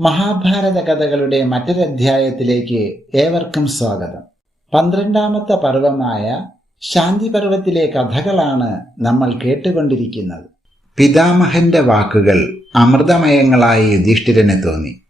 മഹാഭാരത കഥകളുടെ മറ്റൊരധ്യായത്തിലേക്ക് ഏവർക്കും സ്വാഗതം. പന്ത്രണ്ടാമത്തെ പർവമായ ശാന്തി പർവത്തിലെ കഥകളാണ് നമ്മൾ കേട്ടുകൊണ്ടിരിക്കുന്നത്. പിതാമഹന്റെ വാക്കുകൾ അമൃതമയങ്ങളായി യുധിഷ്ഠിരനെ തോന്നി.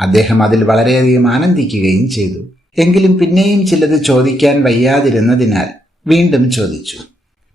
അദ്ദേഹം അതിൽ വളരെയധികം ആനന്ദിക്കുകയും ചെയ്തു. എങ്കിലും പിന്നെയും ചിലത് ചോദിക്കാൻ വയ്യാതിരുന്നതിനാൽ വീണ്ടും ചോദിച്ചു.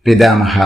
പിതാമഹ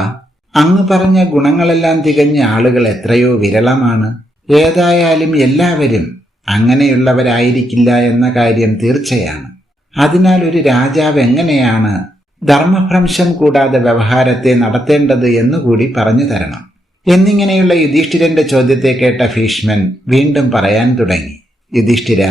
അങ്ങ് പറഞ്ഞ ഗുണങ്ങളെല്ലാം തികഞ്ഞ ആളുകൾ എത്രയോ വിരളമാണ്. ഏതായാലും എല്ലാവരും അങ്ങനെയുള്ളവരായിരിക്കില്ല എന്ന കാര്യം തീർച്ചയാണ്. അതിനാൽ ഒരു രാജാവ് എങ്ങനെയാണ് ധർമ്മഭ്രംശം കൂടാതെ വ്യവഹാരത്തെ നടത്തേണ്ടത് എന്നുകൂടി പറഞ്ഞു തരണം. എന്നിങ്ങനെയുള്ള യുധിഷ്ഠിരന്റെ ചോദ്യത്തെ കേട്ട ഭീഷ്മൻ വീണ്ടും പറയാൻ തുടങ്ങി. യുധിഷ്ഠിര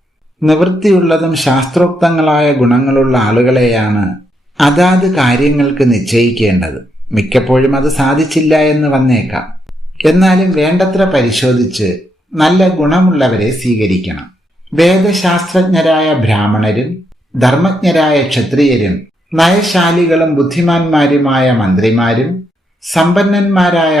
നിവൃത്തിയുള്ളതും ശാസ്ത്രോക്തങ്ങളായ ഗുണങ്ങളുള്ള ആളുകളെയാണ് അതാത് കാര്യങ്ങൾക്ക് നിശ്ചയിക്കേണ്ടത്. മിക്കപ്പോഴും അത് സാധിച്ചില്ല എന്ന് വന്നേക്കാം. എന്നാലും വേണ്ടത്ര പരിശോധിച്ച് നല്ല ഗുണമുള്ളവരെ സ്വീകരിക്കണം. വേദശാസ്ത്രജ്ഞരായ ബ്രാഹ്മണരും ധർമ്മജ്ഞരായ ക്ഷത്രിയരും നയശാലികളും ബുദ്ധിമാന്മാരുമായ മന്ത്രിമാരും സമ്പന്നന്മാരായ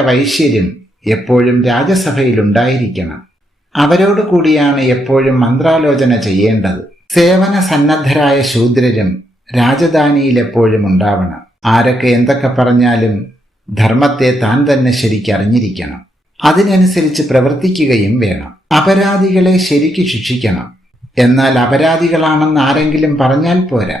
വൈശ്യരും എപ്പോഴും രാജസഭയിലുണ്ടായിരിക്കണം. അവരോട് കൂടിയാണ് എപ്പോഴും മന്ത്രാലോചന ചെയ്യേണ്ടത്. സേവന സന്നദ്ധരായ ശൂദ്രരും രാജധാനിയിൽ എപ്പോഴും ഉണ്ടാവണം. ആരൊക്കെ എന്തൊക്കെ പറഞ്ഞാലും ധർമ്മത്തെ താൻ തന്നെ ശരിക്കറിഞ്ഞിരിക്കണം അതിനനുസരിച്ച് പ്രവർത്തിക്കുകയും വേണം. അപരാധികളെ ശരിക്ക് ശിക്ഷിക്കണം. എന്നാൽ അപരാധികളാണെന്ന് ആരെങ്കിലും പറഞ്ഞാൽ പോരാ.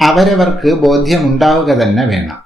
അവരവർക്ക് ബോധ്യമുണ്ടാവുക തന്നെ വേണം.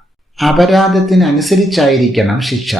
അപരാധത്തിനനുസരിച്ചായിരിക്കണം ശിക്ഷ.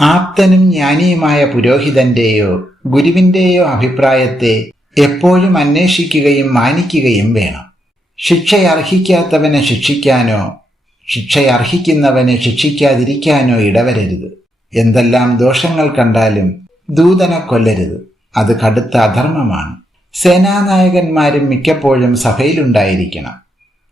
ആപ്തനും ജ്ഞാനിയുമായ പുരോഹിതന്റെയോ ഗുരുവിന്റെയോ അഭിപ്രായത്തെ എപ്പോഴും അന്വേഷിക്കുകയും മാനിക്കുകയും വേണം. ശിക്ഷയർഹിക്കാത്തവനെ ശിക്ഷിക്കാനോ ശിക്ഷയർഹിക്കുന്നവനെ ശിക്ഷിക്കാതിരിക്കാനോ ഇടവരരുത്. എന്തെല്ലാം ദോഷങ്ങൾ കണ്ടാലും ദൂതനെ കൊല്ലരുത്. അത് കടുത്ത അധർമ്മമാണ്. സേനാനായകന്മാരും മിക്കപ്പോഴും സഭയിലുണ്ടായിരിക്കണം.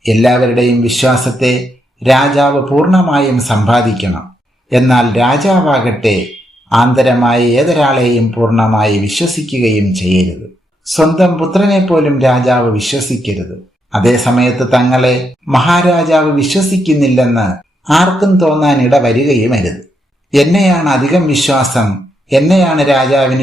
എല്ലാവരുടെയും വിശ്വാസത്തെ രാജാവ് പൂർണമായും സമ്പാദിക്കണം. എന്നാൽ രാജാവാകട്ടെ ആന്തരമായി ഏതൊരാളെയും പൂർണമായി വിശ്വസിക്കുകയും ചെയ്യരുത്. സ്വന്തം പുത്രനെ പോലും രാജാവ് വിശ്വസിക്കരുത്. അതേസമയത്ത് തങ്ങളെ മഹാരാജാവ് വിശ്വസിക്കുന്നില്ലെന്ന് ആർക്കും തോന്നാൻ ഇടവരികയും അരുത് എന്നെയാണ് അധികം വിശ്വാസം എന്നെയാണ് രാജാവിന്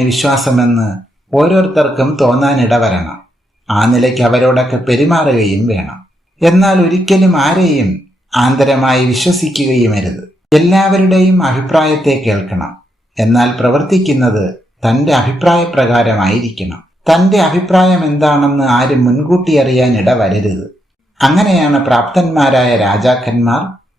വിശ്വാസമെന്ന് ഓരോരുത്തർക്കും തോന്നാൻ ഇടവരണം ആ നിലയ്ക്ക് അവരോടൊക്കെ പെരുമാറുകയും വേണം. എന്നാൽ ഒരിക്കലും ആരെയും ആന്തരമായി വിശ്വസിക്കുകയും അരുത് എല്ലാവരുടെയും അഭിപ്രായത്തെ കേൾക്കണം. എന്നാൽ പ്രവർത്തിക്കുന്നത് തന്റെ അഭിപ്രായപ്രകാരമായിരിക്കണം. തന്റെ അഭിപ്രായം എന്താണെന്ന് ആരും മുൻകൂട്ടി അറിയാൻ ഇടവരരുത്. അങ്ങനെയാണ് പ്രാപ്തന്മാരായ രാജാക്കന്മാർ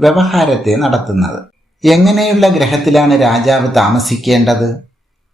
വ്യവഹാരത്തെ നടത്തുന്നത്. എങ്ങനെയുള്ള ഗ്രഹത്തിലാണ് രാജാവ് താമസിക്കേണ്ടത്?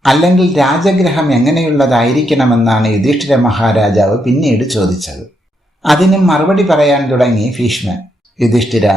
അല്ലെങ്കിൽ രാജഗ്രഹം എങ്ങനെയുള്ളതായിരിക്കണമെന്നാണ് യുധിഷ്ഠിര മഹാരാജാവ് പിന്നീട് ചോദിച്ചത്. അതിനും മറുപടി പറയാൻ തുടങ്ങി ഭീഷ്മൻ. യുധിഷ്ഠിര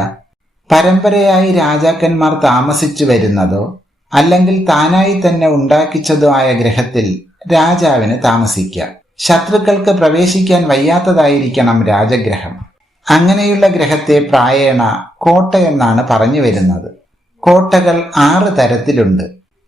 പരമ്പരയായി രാജാക്കന്മാർ താമസിച്ചു വരുന്നതോ അല്ലെങ്കിൽ താനായി തന്നെ ഉണ്ടാക്കിച്ചതോ ആയ ഗ്രഹത്തിൽ രാജാവിന് താമസിക്കാം. ശത്രുക്കൾക്ക് പ്രവേശിക്കാൻ വയ്യാത്തതായിരിക്കണം രാജഗ്രഹം. അങ്ങനെയുള്ള ഗ്രഹത്തെ പ്രായേണ കോട്ട എന്നാണ് പറഞ്ഞു വരുന്നത്. കോട്ടകൾ ആറ് തരത്തിലുണ്ട്.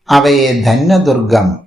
അവയെ ധന്യദുർഗം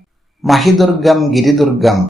മഹിദുർഗം ഗിരിദുർഗം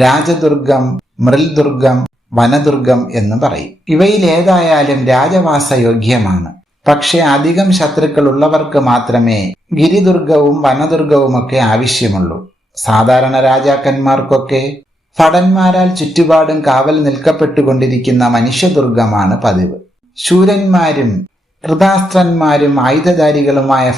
രാജദുർഗം മൃൽദുർഗം വനദുർഗം എന്ന് പറയും. ഇവയിലേതായാലും രാജവാസ യോഗ്യമാണ് പക്ഷെ അധികം ശത്രുക്കൾ ഉള്ളവർക്ക് മാത്രമേ ഗിരിദുർഗവും വനദുർഗവുമൊക്കെ ആവശ്യമുള്ളൂ. സാധാരണ രാജാക്കന്മാർക്കൊക്കെ ഭടന്മാരാൽ ചുറ്റുപാടും കാവൽ നിൽക്കപ്പെട്ടുകൊണ്ടിരിക്കുന്ന മനുഷ്യദുർഗമാണ് പതിവ്. ശൂരന്മാരും കൃതാസ്ത്രന്മാരും ആയുധധാരികളുമായ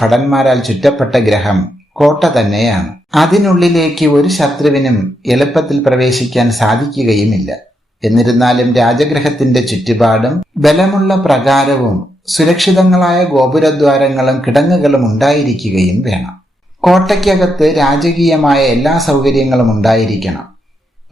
ഭടന്മാരാൽ ചുറ്റപ്പെട്ട ഗ്രഹം കോട്ട തന്നെയാണ്. അതിനുള്ളിലേക്ക് ഒരു ശത്രുവിനും എളുപ്പത്തിൽ പ്രവേശിക്കാൻ സാധിക്കുകയുമില്ല. എന്നിരുന്നാലും രാജഗ്രഹത്തിന്റെ ചുറ്റുപാടും ബലമുള്ള പ്രകാരവും സുരക്ഷിതങ്ങളായ ഗോപുരദ്വാരങ്ങളും കിടങ്ങുകളും ഉണ്ടായിരിക്കുകയും വേണം. കോട്ടയ്ക്കകത്ത് രാജകീയമായ എല്ലാ സൗകര്യങ്ങളും ഉണ്ടായിരിക്കണം.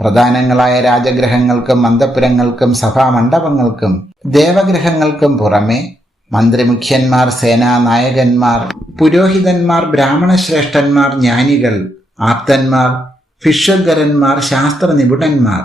പ്രധാനങ്ങളായ രാജഗ്രഹങ്ങൾക്കും മന്ദപുരങ്ങൾക്കും സഭാമണ്ഡപങ്ങൾക്കും ദേവഗ്രഹങ്ങൾക്കും പുറമെ മന്ത്രിമുഖ്യന്മാർ സേനാ നായകന്മാർ പുരോഹിതന്മാർ ബ്രാഹ്മണശ്രേഷ്ഠന്മാർ ജ്ഞാനികൾ ആപ്തന്മാർ ഭിക്ഷുകരന്മാർ ശാസ്ത്ര നിപുണന്മാർ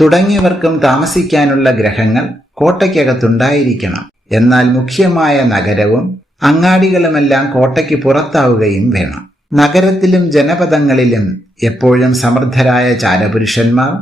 തുടങ്ങിയവർക്കും താമസിക്കാനുള്ള ഗ്രഹങ്ങൾ കോട്ടയ്ക്കകത്തുണ്ടായിരിക്കണം. എന്നാൽ മുഖ്യമായ നഗരവും അങ്ങാടികളുമെല്ലാം കോട്ടയ്ക്ക് പുറത്താവുകയും വേണം. നഗരത്തിലും ജനപദങ്ങളിലും എപ്പോഴും സമർത്ഥരായ ചാരപുരുഷന്മാർ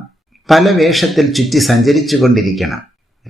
പല വേഷത്തിൽ ചുറ്റി സഞ്ചരിച്ചു കൊണ്ടിരിക്കണം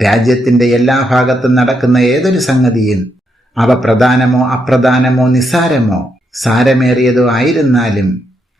രാജ്യത്തിന്റെ എല്ലാ ഭാഗത്തും നടക്കുന്ന ഏതൊരു സംഗതിയും അവ പ്രധാനമോ അപ്രധാനമോ നിസ്സാരമോ സാരമേറിയതോ ആയിരുന്നാലും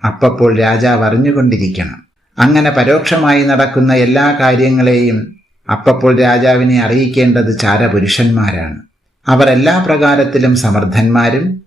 അപ്പപ്പോൾ രാജാവ് അറിഞ്ഞുകൊണ്ടിരിക്കണം. അങ്ങനെ പരോക്ഷമായി നടക്കുന്ന എല്ലാ കാര്യങ്ങളെയും അപ്പപ്പോൾ രാജാവിനെ അറിയിക്കേണ്ടത് ചാരപുരുഷന്മാരാണ്. അവർ എല്ലാ പ്രകാരത്തിലും സമർത്ഥന്മാരും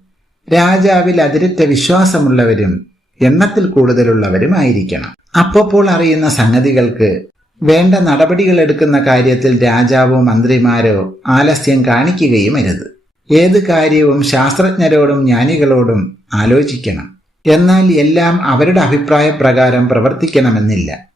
രാജാവിൽ അതിരറ്റ വിശ്വാസമുള്ളവരും എണ്ണത്തിൽ കൂടുതലുള്ളവരും ആയിരിക്കണം അപ്പപ്പോൾ അറിയുന്ന സംഗതികൾക്ക് വേണ്ട നടപടികൾ എടുക്കുന്ന കാര്യത്തിൽ രാജാവോ മന്ത്രിമാരോ ആലസ്യം കാണിക്കുകയും അരുത് ഏത് കാര്യവും ശാസ്ത്രജ്ഞരോടും ജ്ഞാനികളോടും ആലോചിക്കണം. എന്നാൽ എല്ലാം അവരുടെ അഭിപ്രായപ്രകാരം പ്രവർത്തിക്കണമെന്നില്ല.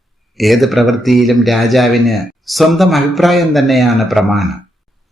ഏത് പ്രവൃത്തിയിലും രാജാവിന് സ്വന്തം അഭിപ്രായം തന്നെയാണ് പ്രമാണം.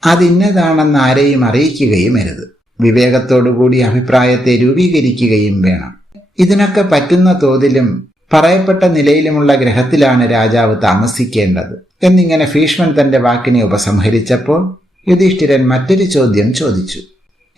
അതിന്നതാണെന്ന് ആരെയും അറിയിക്കുകയും അരുത്. വിവേകത്തോടുകൂടി അഭിപ്രായത്തെ രൂപീകരിക്കുകയും വേണം. ഇതിനൊക്കെ പറ്റുന്ന തോതിലും പറയപ്പെട്ട നിലയിലുമുള്ള ഗ്രഹത്തിലാണ് രാജാവ് താമസിക്കേണ്ടത് എന്നിങ്ങനെ ഭീഷ്മൻ തന്റെ വാക്കിനെ ഉപസംഹരിച്ചപ്പോൾ യുധിഷ്ഠിരൻ മറ്റൊരു ചോദ്യം ചോദിച്ചു.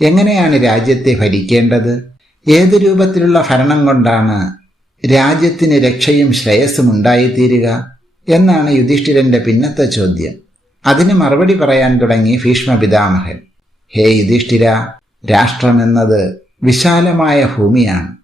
എങ്ങനെയാണ് രാജ്യത്തെ ഭരിക്കേണ്ടത്? ഏത് രൂപത്തിലുള്ള ഭരണം കൊണ്ടാണ് രാജ്യത്തിന് രക്ഷയും ശ്രേയസ്സും ഉണ്ടായിത്തീരുക എന്നാണ് യുധിഷ്ഠിരന്റെ പിന്നത്തെ ചോദ്യം. അതിന് മറുപടി പറയാൻ തുടങ്ങി ഭീഷ്മ പിതാമഹൻ ഹേ യുധിഷ്ഠിര രാഷ്ട്രമെന്നത് വിശാലമായ ഭൂമിയാണ്.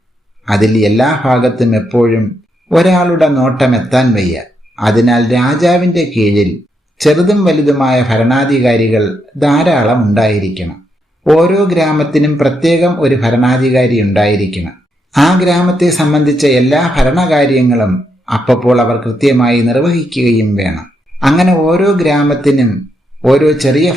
അതിൽ എല്ലാ ഭാഗത്തും എപ്പോഴും ഒരാളുടെ നോട്ടം എത്താൻ വയ്യ. അതിനാൽ രാജാവിന്റെ കീഴിൽ ചെറുതും വലുതുമായ ഭരണാധികാരികൾ ധാരാളം ഉണ്ടായിരിക്കണം. ഓരോ ഗ്രാമത്തിനും പ്രത്യേകം ഒരു ഭരണാധികാരി ഉണ്ടായിരിക്കണം. ആ ഗ്രാമത്തെ സംബന്ധിച്ച എല്ലാ ഭരണകാര്യങ്ങളും അപ്പപ്പോൾ അവർ കൃത്യമായി നിർവഹിക്കുകയും വേണം. അങ്ങനെ ഓരോ ഗ്രാമത്തിനും ഓരോ ചെറിയ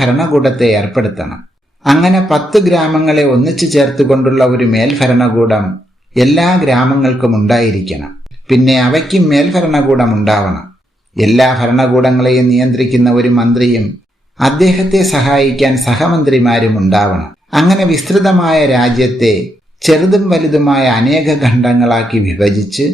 ഭരണകൂടത്തെ ഏർപ്പെടുത്തണം. അങ്ങനെ പത്ത് ഗ്രാമങ്ങളെ ഒന്നിച്ചു ചേർത്തുകൊണ്ടുള്ള ഒരു മേൽഭരണകൂടം എല്ലാ ഗ്രാമങ്ങൾക്കും ഉണ്ടായിരിക്കണം. പിന്നെ അവയ്ക്കും മേൽഭരണകൂടം ഉണ്ടാവണം. എല്ലാ ഭരണകൂടങ്ങളെയും നിയന്ത്രിക്കുന്ന ഒരു മന്ത്രിയും അദ്ദേഹത്തെ സഹായിക്കാൻ സഹമന്ത്രിമാരും ഉണ്ടാവണം. അങ്ങനെ വിസ്തൃതമായ രാജ്യത്തെ ചെറുതും വലുതുമായ അനേക ഖണ്ഡങ്ങളാക്കി വിഭജിച്ച്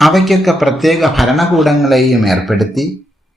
അവയ്ക്കൊക്കെ പ്രത്യേക ഭരണകൂടങ്ങളെയും ഏർപ്പെടുത്തി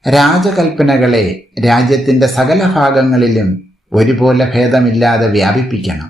രാജകൽപ്പനകളെ രാജ്യത്തിന്റെ സകല ഭാഗങ്ങളിലും ഒരുപോലെ ഭേദമില്ലാതെ വ്യാപിപ്പിക്കണം.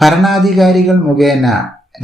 ഭരണാധികാരികൾ മുഖേന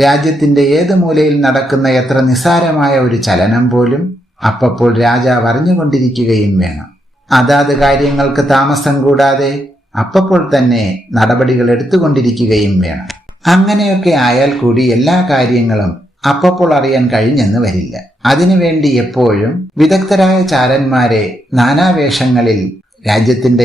രാജ്യത്തിന്റെ ഏത് മൂലയിൽ നടക്കുന്ന എത്ര നിസ്സാരമായ ഒരു ചലനം പോലും അപ്പപ്പോൾ രാജാവ് അറിഞ്ഞുകൊണ്ടിരിക്കുകയും വേണം. അതാത് കാര്യങ്ങൾക്ക് താമസം കൂടാതെ അപ്പപ്പോൾ തന്നെ നടപടികൾ എടുത്തുകൊണ്ടിരിക്കുകയും വേണം. അങ്ങനെയൊക്കെ ആയാൽ കൂടി എല്ലാ കാര്യങ്ങളും അപ്പപ്പോൾ അറിയാൻ കഴിഞ്ഞെന്ന് വരില്ല. അതിനുവേണ്ടി എപ്പോഴും വിദഗ്ധരായ ചാരന്മാരെ നാനാവേഷങ്ങളിൽ രാജ്യത്തിന്റെ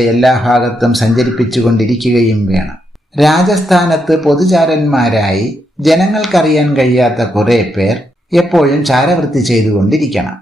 എല്ലാ ഭാഗത്തും സഞ്ചരിപ്പിച്ചുകൊണ്ടിരിക്കുകയും വേണം. രാജസ്ഥാനത്ത് പൊതുചാരന്മാരായി ജനങ്ങൾക്കറിയാൻ കഴിയാത്ത കുറെ പേർ എപ്പോഴും ചാരവൃത്തി ചെയ്തുകൊണ്ടിരിക്കണം.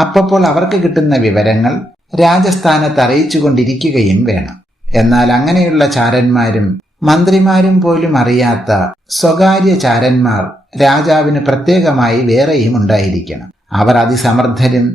അപ്പപ്പോൾ അവർക്ക് കിട്ടുന്ന വിവരങ്ങൾ രാജസ്ഥാനത്ത് അറിയിച്ചുകൊണ്ടിരിക്കുകയും വേണം. എന്നാൽ അങ്ങനെയുള്ള ചാരന്മാരും മന്ത്രിമാരും പോലും അറിയാത്ത സ്വകാര്യ ചാരന്മാർ രാജാവിന് പ്രത്യേകമായി വേറെയും ഉണ്ടായിരിക്കണം. അവർ അതിസമർത്ഥരും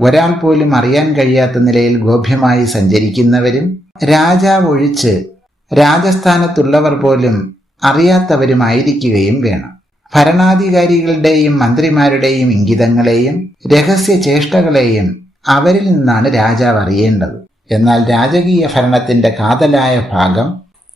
ഒരാൾ പോലും അറിയാൻ കഴിയാത്ത നിലയിൽ ഗോപ്യമായി സഞ്ചരിക്കുന്നവരും രാജാവ് ഒഴിച്ച് രാജസ്ഥാനത്തുള്ളവർ പോലും അറിയാത്തവരുമായിരിക്കുകയും വേണം. ഭരണാധികാരികളുടെയും മന്ത്രിമാരുടെയും ഇംഗിതങ്ങളെയും രഹസ്യ ചേഷ്ടകളെയും അവരിൽ നിന്നാണ് രാജാവ് അറിയേണ്ടത്. എന്നാൽ രാജകീയ ഭരണത്തിന്റെ കാതലായ ഭാഗം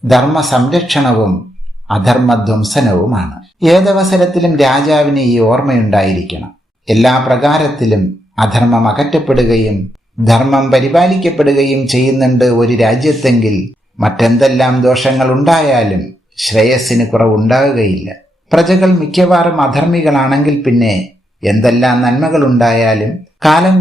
ധർമ്മ സംരക്ഷണവും അധർമ്മധ്വംസനവുമാണ്. ഏതവസരത്തിലും രാജാവിന് ഈ ഓർമ്മയുണ്ടായിരിക്കണം. എല്ലാ പ്രകാരത്തിലും അധർമ്മം അകറ്റപ്പെടുകയും ധർമ്മം പരിപാലിക്കപ്പെടുകയും ചെയ്യുന്നുണ്ട് ഒരു രാജ്യത്തെങ്കിൽ മറ്റെന്തെല്ലാം ദോഷങ്ങൾ ഉണ്ടായാലും ശ്രേയസ്സിന് കുറവുണ്ടാകുകയില്ല. പ്രജകൾ മിക്കവാറും അധർമ്മികളാണെങ്കിൽ പിന്നെ എന്തെല്ലാം നന്മകൾ ഉണ്ടായാലും കാലം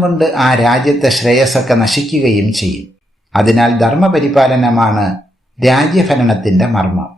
കൊണ്ട് ആ രാജ്യത്തെ ശ്രേയസ്സൊക്കെ നശിക്കുകയും ചെയ്യും. അതിനാൽ ധർമ്മപരിപാലനമാണ് രാജ്യഭരണത്തിന്റെ മർമ്മം.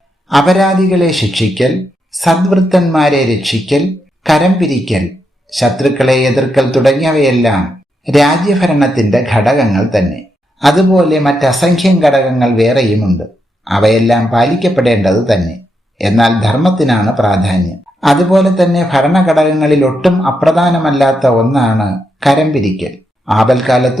അപരാധികളെ ശിക്ഷിക്കൽ സദ്വൃത്തന്മാരെ രക്ഷിക്കൽ കരം പിരിക്കൽ ശത്രുക്കളെ എതിർക്കൽ തുടങ്ങിയവയെല്ലാം രാജ്യഭരണത്തിന്റെ ഘടകങ്ങൾ തന്നെ. അതുപോലെ മറ്റസംഖ്യം ഘടകങ്ങൾ വേറെയുമുണ്ട്. അവയെല്ലാം പാലിക്കപ്പെടേണ്ടത് തന്നെ. എന്നാൽ ധർമ്മത്തിനാണ് പ്രാധാന്യം. അതുപോലെ തന്നെ ഭരണഘടകങ്ങളിൽ ഒട്ടും അപ്രധാനമല്ലാത്ത ഒന്നാണ് കരം പിരിക്കൽ. ആപൽക്കാലത്ത്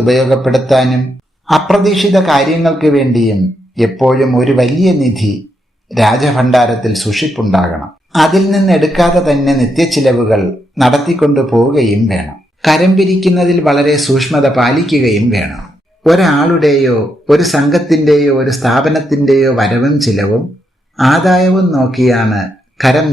ഉപയോഗപ്പെടുത്താനും അപ്രതീക്ഷിത കാര്യങ്ങൾക്ക് വേണ്ടിയും എപ്പോഴും ഒരു വലിയ നിധി രാജഭണ്ഡാരത്തിൽ സൂക്ഷിപ്പുണ്ടാകണം. അതിൽ നിന്ന് എടുക്കാതെ തന്നെ നിത്യച്ചിലവുകൾ നടത്തിക്കൊണ്ടു പോവുകയും വേണം. കരം പിരിക്കുന്നതിൽ വളരെ സൂക്ഷ്മത പാലിക്കുകയും വേണം. ഒരാളുടെയോ ഒരു സംഘത്തിന്റെയോ ഒരു സ്ഥാപനത്തിന്റെയോ വരവും ചിലവും ആദായവും നോക്കിയാണ് കരം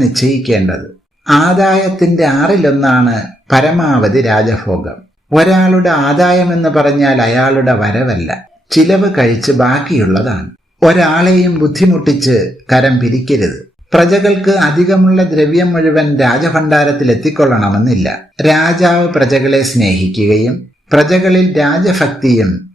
നിശ്ചയിക്കേണ്ടത്. ആദായത്തിന്റെ ആറിലൊന്നാണ് പരമാവധി രാജഭോഗം. ഒരാളുടെ ആദായം എന്ന് പറഞ്ഞാൽ അയാളുടെ വരവല്ല. ചിലവ് കഴിച്ച് ബാക്കിയുള്ളതാണ്. ഒരാളെയും ബുദ്ധിമുട്ടിച്ച് കരം പിരിക്കരുത്. പ്രജകൾക്ക് അധികമുള്ള ദ്രവ്യം മുഴുവൻ രാജഭണ്ഡാരത്തിൽ എത്തിക്കൊള്ളണമെന്നില്ല രാജാവ് പ്രജകളെ സ്നേഹിക്കുകയും പ്രജകളിൽ രാജഭക്തിയും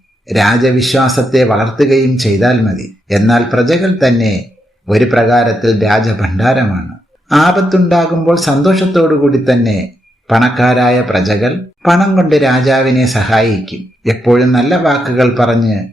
രാജവിശ്വാസത്തെ വളർത്തുകയും ചെയ്താൽ മതി. എന്നാൽ പ്രജകൾ തന്നെ ഒരു പ്രകാരത്തിൽ രാജഭണ്ഡാരമാണ്. ആപത്തുണ്ടാകുമ്പോൾ സന്തോഷത്തോടുകൂടി തന്നെ പണക്കാരായ പ്രജകൾ പണം കൊണ്ട് രാജാവിനെ സഹായിക്കും. എപ്പോഴും നല്ല വാക്കുകൾ പറഞ്ഞ്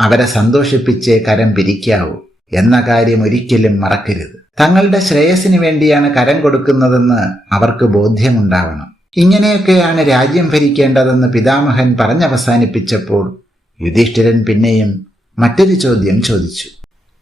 അവരെ സന്തോഷിപ്പിച്ച് കരം പിരിക്കാവൂ. എന്ന കാര്യം ഒരിക്കലും മറക്കരുത്. തങ്ങളുടെ ശ്രേയസിന് വേണ്ടിയാണ് കരം കൊടുക്കുന്നതെന്ന് അവർക്ക് ബോധ്യമുണ്ടാവണം. ഇങ്ങനെയൊക്കെയാണ് രാജ്യം ഭരിക്കേണ്ടതെന്ന് പിതാമഹൻ പറഞ്ഞവസാനിപ്പിച്ചപ്പോൾ യുധിഷ്ഠിരൻ പിന്നെയും മറ്റൊരു ചോദ്യം ചോദിച്ചു.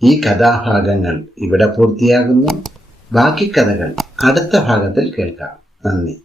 ഈ കഥാഭാഗങ്ങൾ ഇവിടെ പൂർത്തിയാകുന്നു. ബാക്കി കഥകൾ അടുത്ത ഭാഗത്തിൽ കേൾക്കാം. നന്ദി.